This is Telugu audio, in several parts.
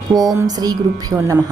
ఓం శ్రీ గురుభ్యో నమ.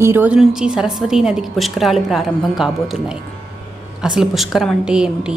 ఈ రోజు నుంచి సరస్వతీ నదికి పుష్కరాలు ప్రారంభం కాబోతున్నాయి. అసలు పుష్కరం అంటే ఏమిటి?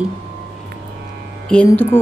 ఎందుకు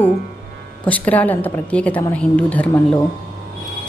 పుష్కరాలు అంత ప్రత్యేకత మన హిందూ ధర్మంలో?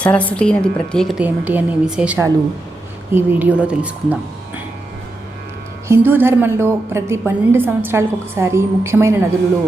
సరస్వతీ నది ప్రత్యేకత ఏమిటి అనే విశేషాలు ఈ వీడియోలో తెలుసుకుందాం. హిందూ ధర్మంలో ప్రతి పన్నెండు సంవత్సరాలకు ఒకసారి ముఖ్యమైన నదులలో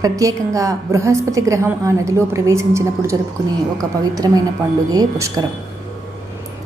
ప్రత్యేకంగా బృహస్పతి గ్రహం ఆ నదిలో ప్రవేశించినప్పుడు జరుపుకునే ఒక పవిత్రమైన పండుగే పుష్కరం.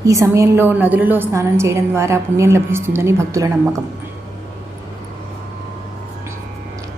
ఈ సమయంలో నదులలో స్నానం చేయడం ద్వారా పుణ్యం లభిస్తుందని భక్తుల నమ్మకం.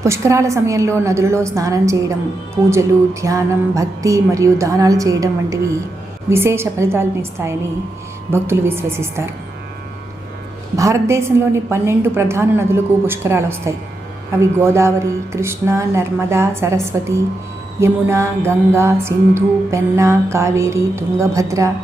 పుష్కరాల సమయంలో నదులలో స్నానం చేయడం పూజలు ధ్యానం భక్తి మరియు దానాలు చేయడం వంటివి విశేష ఫలితాలను ఇస్తాయని భక్తులు విశ్వసిస్తారు. భారతదేశంలోని పన్నెండు ప్రధాన నదులకు పుష్కరాలు వస్తాయి. అవి గోదావరి కృష్ణ నర్మదా సరస్వతి యమున గంగా సింధు పెన్నా కావేరి తుంగభద్ర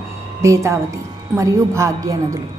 బేతావతి మరియు భాగ్య నదులు.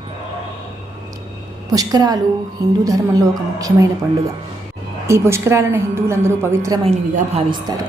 పుష్కరాలు హిందూ ధర్మంలో ఒక ముఖ్యమైన పండుగ. ఈ పుష్కరాలను హిందువులందరూ పవిత్రమైనవిగా భావిస్తారు.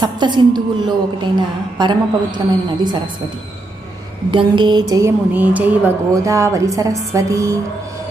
సప్త సింధువుల్లో ఒకటైన పరమ పవిత్రమైన నది సరస్వతి. గంగే జయమునే జైవ గోదావరి సరస్వతి.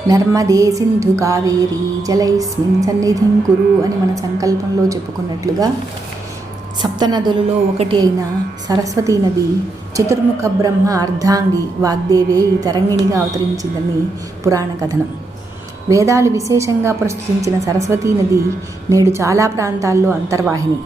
నర్మదే సింధు కావేరి జలైస్మిన్ సన్నిధిం కురు అని మన సంకల్పంలో చెప్పుకున్నట్లుగా సప్తనదులలో ఒకటి అయిన సరస్వతీ నది చతుర్ముఖ బ్రహ్మ అర్ధాంగి వాగ్దేవే ఈ తరంగిణిగా అవతరించిందని పురాణ కథనం. వేదాలు విశేషంగా ప్రస్తుతించిన సరస్వతీ నది నేడు చాలా ప్రాంతాల్లో అంతర్వాహిని.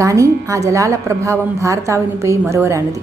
కానీ ఆ జలాల ప్రభావం భారతావినిపై మరోరానిది.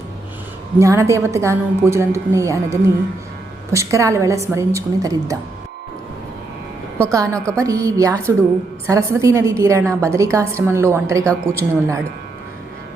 జ్ఞానదేవతగాను పూజలందుకునే ఆ నదిని పుష్కరాల వేళ స్మరించుకుని తరిద్దాం. ఒకనొకపరి వ్యాసుడు సరస్వతీ నదీ తీరాన బదరికాశ్రమంలో ఒంటరిగా కూర్చుని ఉన్నాడు.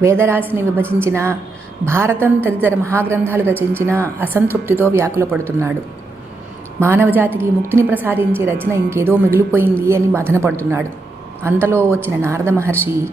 వేదరాశిని విభజించిన భారతం తదితర మహాగ్రంథాలు రచించిన అసంతృప్తితో వ్యాకులపడుతున్నాడు మానవజాతికి ముక్తిని ప్రసాదించే రచన ఇంకేదో మిగిలిపోయింది అని బాధనపడుతున్నాడు అంతలో వచ్చిన నారద మహర్షి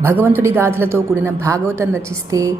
భగవంతుడి గాథలతో కూడిన భాగవతం రచిస్తే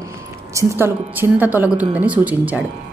చింత తొలగు చింత తొలగుతుందని సూచించాడు.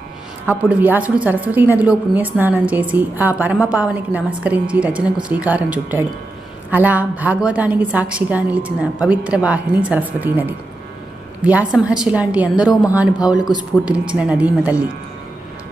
అప్పుడు వ్యాసుడు సరస్వతీ నదిలో పుణ్యస్నానం చేసి ఆ పరమపావనికి నమస్కరించి రచనకు శ్రీకారం చుట్టాడు. అలా భాగవతానికి సాక్షిగా నిలిచిన పవిత్ర వాహిని సరస్వతీ నది. వ్యాస మహర్షి లాంటి ఎందరో మహానుభావులకు స్ఫూర్తినిచ్చిన నదీమ తల్లి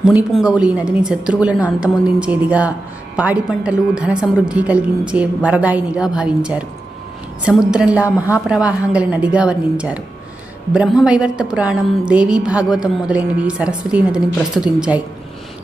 మునిపుంగవులు ఈ నదిని శత్రువులను అంతమొందించేదిగా పాడి పంటలు ధన సమృద్ధి కలిగించే వరదాయినిగా భావించారు. సముద్రంలా మహాప్రవాహం గల నదిగా వర్ణించారు. బ్రహ్మవైవర్త పురాణం దేవీ భాగవతం మొదలైనవి సరస్వతీ నదిని ప్రస్తుతించాయి.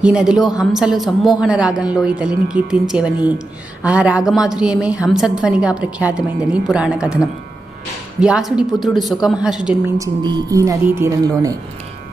ఈ నదిలో హంసలు సమ్మోహన రాగంలో ఈ తల్లిని కీర్తించేవని ఆ రాగమాధుర్యమే హంసధ్వనిగా ప్రఖ్యాతమైందని పురాణ కథనం. వ్యాసుడి పుత్రుడు సుఖమహర్షి జన్మించింది ఈ నదీ తీరంలోనే.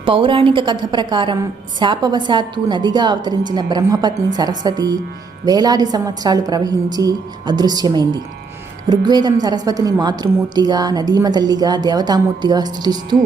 పౌరాణిక కథ ప్రకారం శాపవశాత్తు నదిగా అవతరించిన బ్రహ్మపత్ని సరస్వతి వేలాది సంవత్సరాలు ప్రవహించి అదృశ్యమైంది. ఋగ్వేదం సరస్వతిని మాతృమూర్తిగా నదీమతల్లిగా దేవతామూర్తిగా స్థుతిస్తూ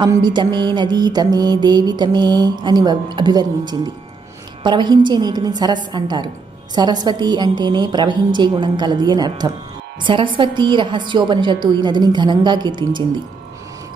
అంబితమే నదీతమే దేవితమే అని అభివర్ణించింది. ప్రవహించే నీటిని సరస్ అంటారు. సరస్వతి అంటేనే ప్రవహించే గుణం కలది అని అర్థం. సరస్వతి రహస్యోపనిషత్తు ఈ నదిని ఘనంగా కీర్తించింది.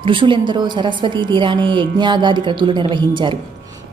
ఋషులెందరో సరస్వతీ తీరానే యజ్ఞాగాది క్రతులు నిర్వహించారు.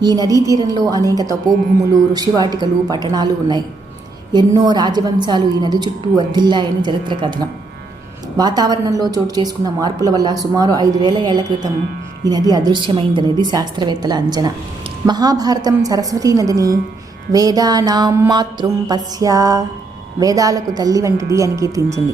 ఈ నదీ తీరంలో అనేక తపోభూములు ఋషివాటికలు పట్టణాలు ఉన్నాయి. ఎన్నో రాజవంశాలు ఈ నది చుట్టూ వర్ధిల్లాయని చరిత్ర కథనం వాతావరణంలో చోటు చేసుకున్న మార్పుల వల్ల సుమారు ఐదు వేల ఏళ్ళ క్రితం ఈ నది అదృశ్యమైందనేది శాస్త్రవేత్తల అంచనా. మహాభారతం సరస్వతీ నదిని వేదానాం మాతృం పశ్యా వేదాలకు తల్లి వంటిది అని కీర్తించింది.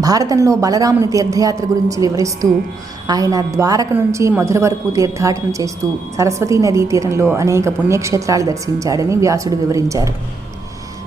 భారతంలో బలరాముని తీర్థయాత్ర గురించి వివరిస్తూ ఆయన ద్వారక నుంచి మధుర వరకు తీర్థాటన చేస్తూ సరస్వతీ నదీ తీరంలో అనేక పుణ్యక్షేత్రాలు దర్శించాడని వ్యాసుడు వివరించారు.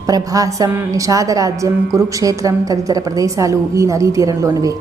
ప్రభాసం నిషాదరాజ్యం కురుక్షేత్రం తదితర ప్రదేశాలు ఈ నదీ తీరంలోనివే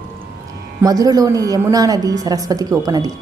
మధురలోని యమునా నది సరస్వతికి ఉపనది.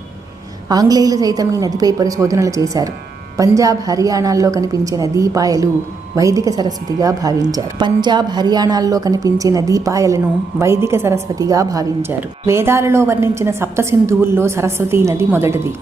ఆంగ్లేయులు సైతం ఈ నదిపై పరిశోధనలు చేశారు. పంజాబ్ హర్యానాల్లో కనిపించే నదీపాయలు వైదిక సరస్వతిగా భావించారు. పంజాబ్ హర్యానాల్లో కనిపించే నదీపాయలను వైదిక సరస్వతిగా భావించారు. వేదాలలో వర్ణించిన సప్త సింధువుల్లో సరస్వతీ నది మొదటిది.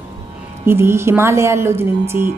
ఇది హిమాలయాల్లో జనించి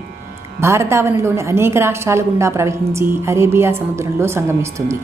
భారతావనిలోని అనేక రాష్ట్రాల గుండా ప్రవహించి అరేబియా సముద్రంలో సంగమిస్తుంది.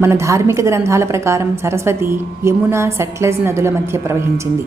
మన ధార్మిక గ్రంథాల ప్రకారం సరస్వతి యమున సట్లెజ్ నదుల మధ్య ప్రవహించింది.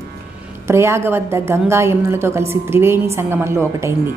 ప్రయాగ వద్ద గంగా యమునలతో కలిసి త్రివేణి సంగమంలో ఒకటైంది.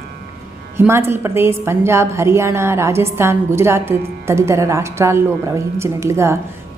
హిమాచల్ ప్రదేశ్ పంజాబ్ హర్యానా రాజస్థాన్ గుజరాత్ తదితర రాష్ట్రాల్లో ప్రవహించినట్లుగా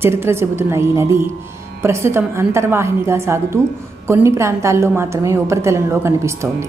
చరిత్ర చెబుతున్న ఈ నది ప్రస్తుతం అంతర్వాహినిగా సాగుతూ కొన్ని ప్రాంతాల్లో మాత్రమే ఉపరితలంలో కనిపిస్తోంది.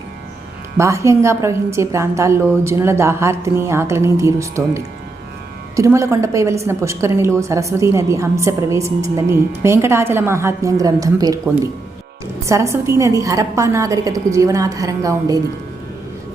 బాహ్యంగా ప్రవహించే ప్రాంతాల్లో జనుల దాహార్తిని ఆకలిని తీరుస్తోంది. తిరుమల కొండపై వెలిసిన పుష్కరిణిలో సరస్వతీ నది అంశ ప్రవేశించిందని వెంకటాచల మహాత్మ్యం గ్రంథం పేర్కొంది. సరస్వతీ నది హరప్పా నాగరికతకు జీవనాధారంగా ఉండేది.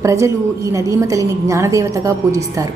ప్రజలు ఈ నదీమ తల్లిని జ్ఞానదేవతగా పూజిస్తారు.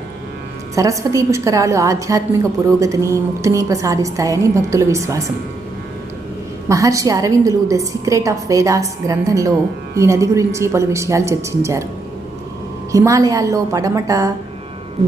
సరస్వతీ పుష్కరాలు ఆధ్యాత్మిక పురోగతిని ముక్తిని ప్రసాదిస్తాయని భక్తుల విశ్వాసం. మహర్షి అరవిందులు ద సీక్రెట్ ఆఫ్ వేదాస్ గ్రంథంలో ఈ నది గురించి పలు విషయాలు చర్చించారు. హిమాలయాల్లో పడమట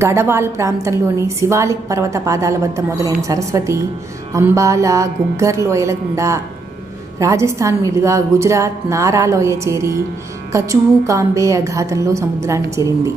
గడవాల్ ప్రాంతంలోని శివాలిక్ పర్వత పాదాల వద్ద మొదలైన సరస్వతి అంబాలా గుగ్గర్ లోయల గుండా రాజస్థాన్ మీదుగా గుజరాత్ నారాలోయ చేరి కచువు కాంబే అఘాతంలో సముద్రాన్ని చేరింది.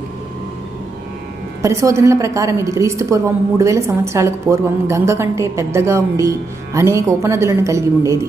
పరిశోధనల ప్రకారం ఇది క్రీస్తు పూర్వం మూడు వేల సంవత్సరాలకు పూర్వం గంగ కంటే పెద్దగా ఉండి అనేక ఉపనదులను కలిగి ఉండేది.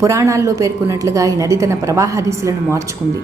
పురాణాల్లో పేర్కొన్నట్లుగా ఈ నది తన ప్రవాహ దిశలను మార్చుకుంది.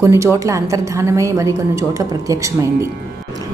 కొన్ని చోట్ల అంతర్ధానమై మరికొన్ని చోట్ల ప్రత్యక్షమైంది.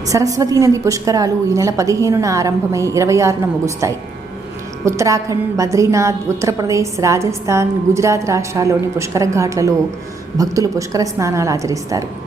సరస్వతీ నది పుష్కరాలు ఈ నెల పదిహేనున ఆరంభమై ఇరవై ఆరున ముగుస్తాయి. ఉత్తరాఖండ్ బద్రీనాథ్ ఉత్తరప్రదేశ్ రాజస్థాన్ గుజరాత్ రాష్ట్రాల్లోని పుష్కర ఘాట్లలో భక్తులు పుష్కర స్నానాలు ఆచరిస్తారు.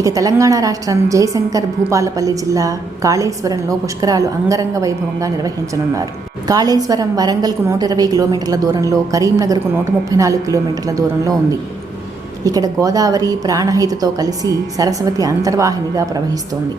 ఇక తెలంగాణ రాష్ట్రం జయశంకర్ భూపాలపల్లి జిల్లా కాళేశ్వరంలో పుష్కరాలు అంగరంగ వైభవంగా నిర్వహించనున్నారు. కాళేశ్వరం వరంగల్కు నూట ఇరవై కిలోమీటర్ల దూరంలో కరీంనగర్కు నూట ముప్పై నాలుగు కిలోమీటర్ల దూరంలో ఉంది. ఇక్కడ గోదావరి ప్రాణహితతో కలిసి సరస్వతి అంతర్వాహినిగా ప్రవహిస్తోంది.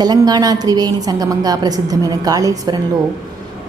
తెలంగాణ త్రివేణి సంగమంగా ప్రసిద్ధమైన కాళేశ్వరంలో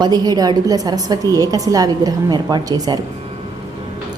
పదిహేడు అడుగుల సరస్వతి ఏకశిలా విగ్రహం ఏర్పాటు చేశారు.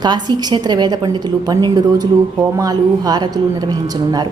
కాశీక్షేత్ర వేద పండితులు పన్నెండు రోజులు హోమాలు హారతులు నిర్వహించనున్నారు.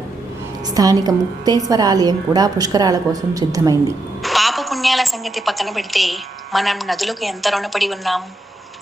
స్థానిక ముక్తేశ్వర ఆలయం కూడా పుష్కరాల కోసం సిద్ధమైంది. పాప పుణ్యాల సంగతి పక్కన పెడితే మనం నదులకు ఎంత రుణపడి ఉన్నాం?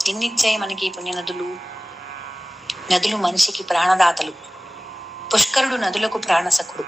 ఎన్నిచ్చాయి మనకి పుణ్య నదులు నదులు మనిషికి ప్రాణదాతలు. పుష్కరుడు నదులకు ప్రాణసకుడు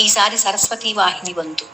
ఈసారి సరస్వతి వాహిని వంతు.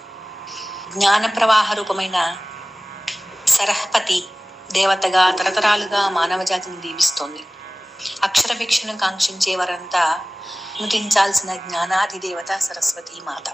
జ్ఞాన ప్రవాహ రూపమైన సరహపతి దేవతగా తరతరాలుగా మానవజాతిని దీవిస్తోంది. అక్షర భిక్షను కాంక్షించే వారంతా నుతించాల్సిన జ్ఞానాది దేవత సరస్వతీ మాత.